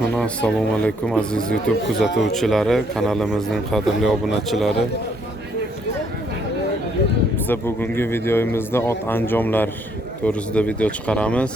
Mana assalomu alaykum aziz YouTube kuzatuvchilari, kanalimizning qadrli obunachilari. Biza bugungi videomizda ot anjomlar to'g'risida video chiqaramiz.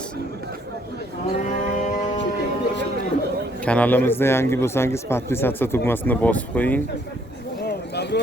Kanalimizda yangi bo'lsangiz podpisatsiya tugmasini bosib qo'ying.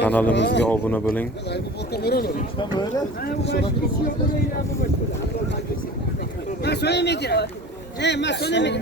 Kanalimizga obuna bo'ling. He, ben söylemedim.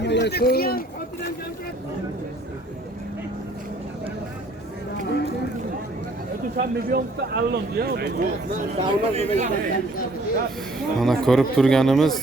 Mana ko'rib turganimiz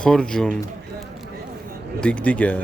xurjun, digdiga,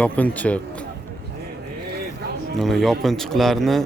yopinchiq. Mana yopinchiqlarni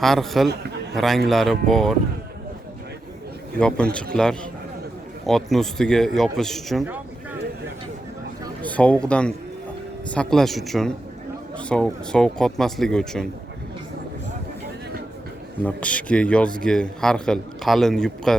har xil ranglari bor. Yopinchiqlar otni ustiga yopish uchun sovuqdan saqlash uchun, sovuq sovuq qotmasligi uchun qishki, yozgi har xil qalin yupqa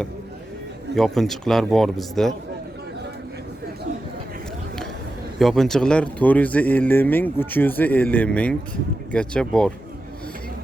yopinchiqlar bor bizda. Yopinchiqlar 450 ming, 350 minggacha bor.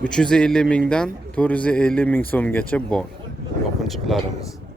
350 mingdan 450 ming so'mgacha bor yopinchiqlarimiz.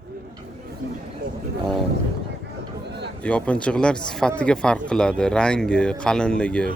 Yopinchiqlar sifatiga farq qiladi, rangi, qalinligi.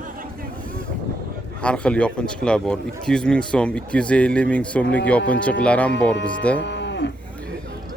har xil yopinchiqlar bor. 200 ming so'm 250 ming so'mlik yopinchiqlar ham bor bizda.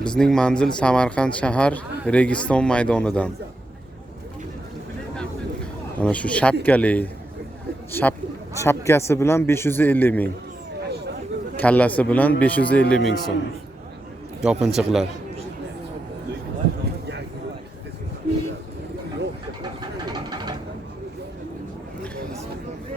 Bizning manzil samarqand shahar registon maydonidan. Mana shu shapkali shap shapkasi bilan 550 ming. Kallasi bilan 550 ming so'm yopinchiqlar.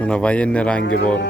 Mana voyenniy rangi bor.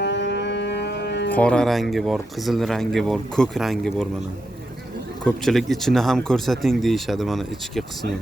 Qora rangi bor, qizil rangi bor, ko'k rangi bor mana. Ko'pchilik ichini ham ko'rsating deyishadi mana ichki qismi.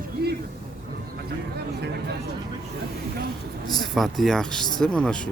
Sifati yaxshisi mana shu.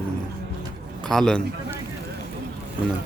Qalin. Mana.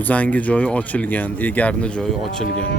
Uzangi joyi ochilgan, egarni joyi ochilgan.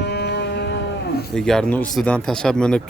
Egarni ustidan tashab minib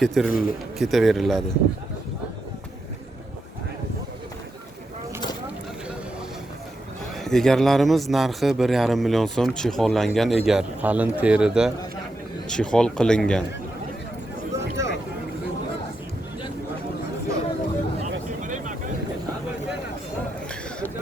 ketaveriladi. Egarlarimiz narxi 1,5 million so'm chexollangan egar, qalin terida chexol qilingan.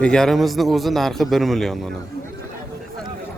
Egarimizni o'zi narxi 1 million uni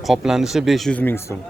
Qoplanishi 500 ming so'm.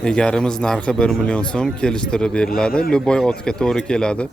Egarimiz narxi 1 million so'm kelishtirib beriladi. Luboy otga to'g'ri keladi.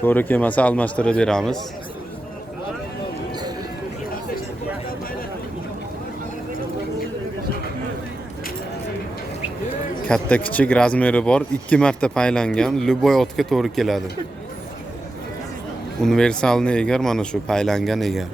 To'g'ri kelmasa almashtirib beramiz. Katta kichik razmeri bor, 2 marta paylangan, luboy otga to'g'ri keladi. Universalni egar mana shu paylangan egar.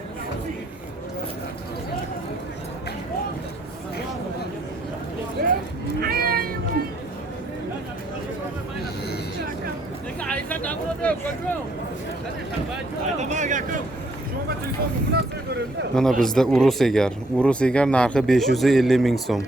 Mana bizda urus egar. Urus egar narxi 550 ming so'm.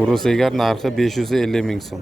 Urus egar narxi 550 ming so'm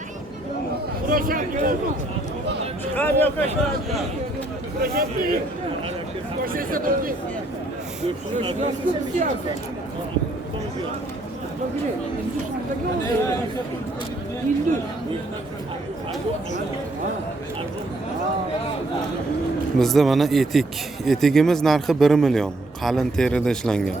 bizda mana etik. Etigimiz narxi bir million. Qalin terida ishlangan.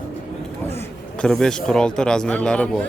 qirq besh qirq olti razmerlari bor.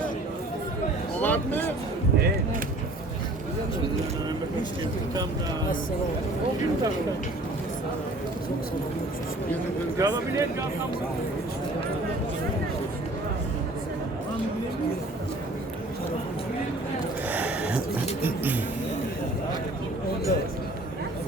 Alabilir miyim?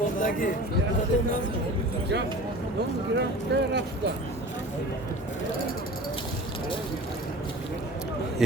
Boldagi.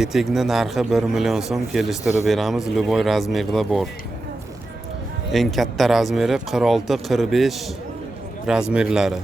Etekni narxi 1 million so'm kelishtirib beramiz, любой razmerda bor. Eng katta razmeri 46-45 razmerlari.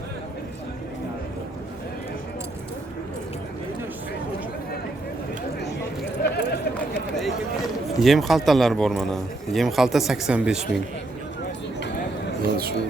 Yem xaltalar bor mana. Yem xalta 85 ming.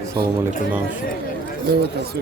Assalomu alaykum mana shu. Evet, asıl.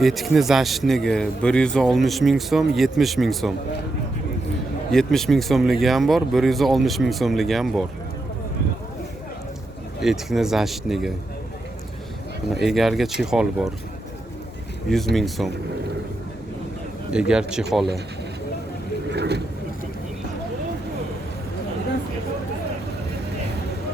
etikni zashnigi bir yuz oltmish ming so'm yetmish ming so'm. Yetmish ming so'mligi ham bor bir yuz oltmish ming so'mligi ham bor. Etikni zashnigi egarga chexol bor. Yuz ming so'm. Egar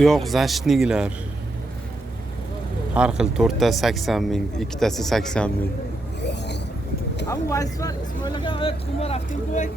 tuyoq zashniglar har xil to'rttasi sakson ming ikkitasi sakson ming kumar haftin kuvvet.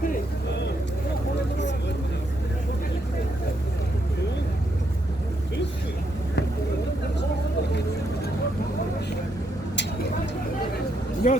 Yo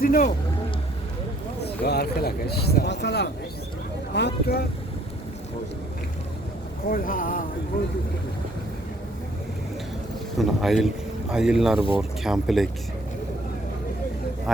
dino. Masalan. Hatta Kol ha ha. koyduk. mana ayil ayillar bor komplekt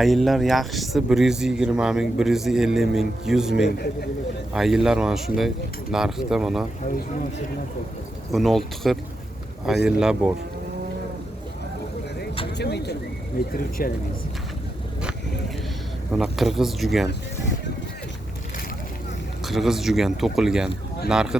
ayillar yaxshisi bir yuz yigirma ming bir yuz ellik ming yuz ming ayillar mana shunday narxda mana o'n olti qirq ayillar bor. Metre üç elimiz. mana qirg'iz jugan qirg'iz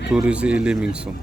to'rt yuz ellik ming so'm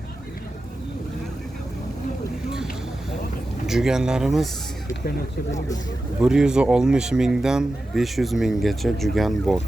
juganlarimiz Dükkan ölçü benim. bir yuz oltmish mingdan besh yuz minggacha jugan bor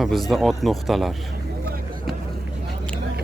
mana bizda ot nuqtalar.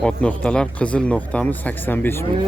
Ot nuqtalar qizil nuqtamiz sakson besh ming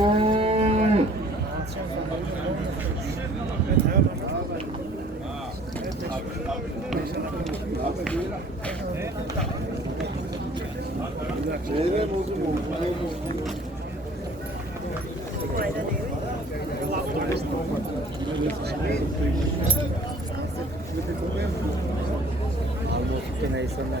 Dükkan insanlar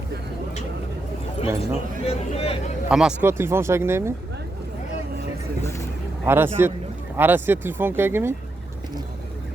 Ладно. А Москва телефон шагнеми? А Россия А Россия телефон кегими?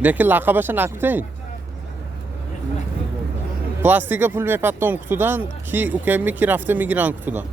Lekin laqabacha naqdang. Plastika pul mepattom qutidan ki ukammi ki rafta migran qutidan.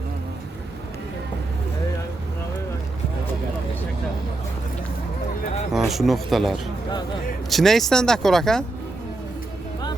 Ha shu nuqtalar. Chinayisdan dakor aka?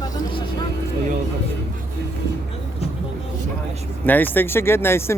Neistekişe get neistem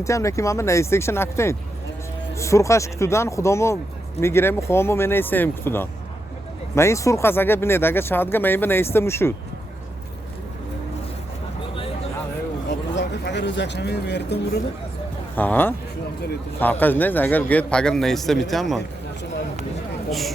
tem lekin mama neistekişe nakten. Surqash qutidan xudomo migiremi xomo meni esayim qutidan. Men surqas aga binedi aga chadga men bir neistem mushu. Abduzakir agar o'zi akşamı verdim vuradi. Ha? Farqi ne? Agar get pagar neistem itamman.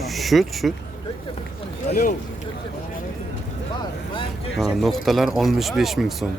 Shu shu. Alo. Ha, nuqtalar 65 ming so'm.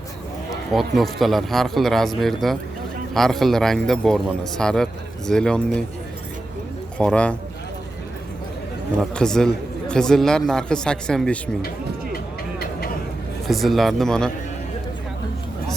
Ot nuqtalar har xil razmerda, har xil rangda bor mana. Sariq, zeleniy, qora, mana qizil. Qizillar narxi 85 ming. Qizillarni mana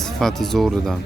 sifati zo'ridan.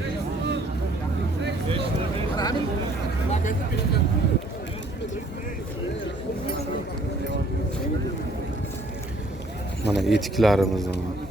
Mana.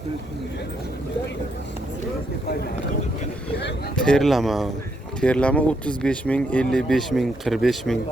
Terlama. Terlama 35 ming, 55 ming, 45 ming.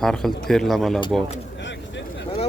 Har xil terlamalar bor.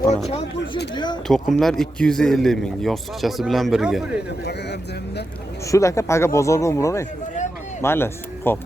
Mana. To'qimlar 250 ming yostiqchasi bilan birga. Shu daka paga bozorga umuravering. Mayli, xo'p.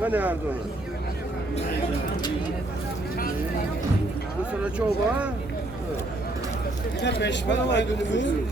Ne beş para var bir de peşman ay dönümü.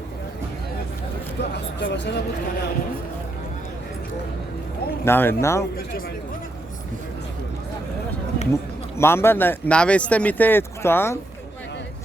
Nawet now. Manber навеста митеет кутан.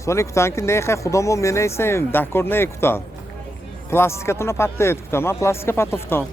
Сони кутан ки неха худомо менесем, дакор не кутан. Пластикатуна паттеет кутан. Ман пластика паттофтам.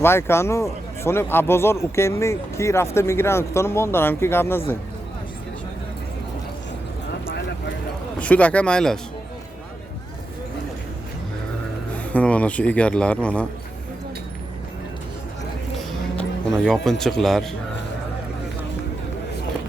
Вай кану сони абозор укемми ки рафта мигиран кутану мондарам ки гап назем. Shu aka maylash mana shu egarlar mana. Mana yopinchiqlar.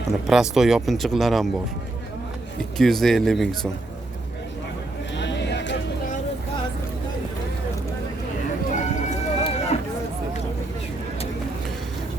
Mana prosto yopinchiqlar ham bor. ikki yuz ellik ming so'm.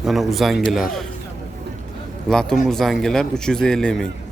Mana uzangilar. Latum uzangilar uch yuz ellik ming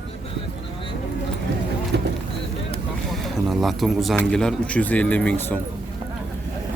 latum uzangilar uch yuz ellik ming so'm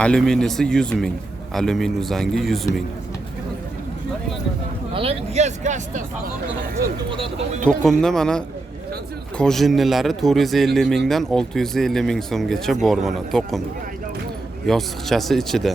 alyuminiysi yuz ming alyumin uzangi yuz ming to'qimda mana? Kojinilari to'rt yuz ellik mingdan olti yuz ellik ming so'mgacha bor mana to'qim yostiqchasi ichida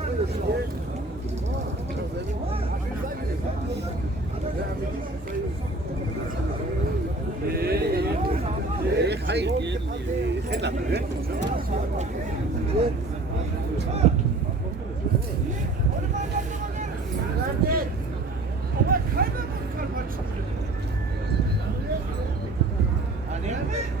Hani?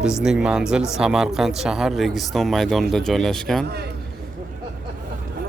Bizning manzil samarqand shahar registon maydonida joylashgan.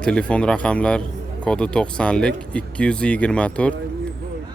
Telefon raqamlar kodi 90lik 224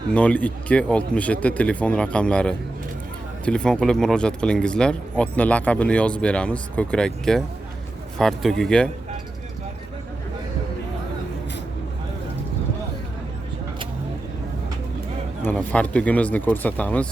02 67 telefon raqamlari. Telefon qilib murojaat qilingizlar. Otni laqabini yozib beramiz ko'krakka fartugiga. Mana fartugimizni ko'rsatamiz.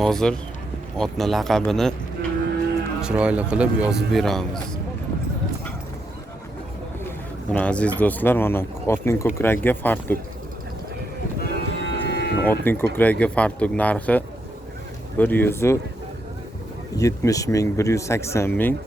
Hozir otni laqabini chiroyli qilib yozib beramiz. Mana aziz do'stlar mana otning ko'kragiga fartuk otning ko'kragiga fartuk narxi bir yuzi yetmish ming bir yuz sakson ming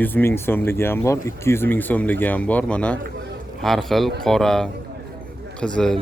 yuz ming so'mligi ham bor ikki yuz ming so'mligi ham bor. Mana har xil qora qizil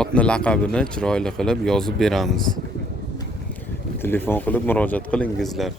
otni laqabini chiroyli qilib yozib beramiz. Telefon qilib murojaat qilingizlar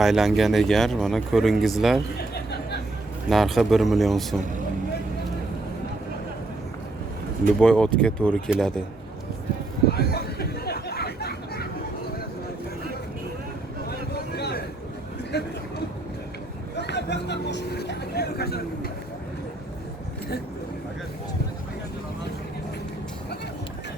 paylangan egar mana ko'ringizlar narxi bir million so'm. Luboy otga to'g'ri keladi.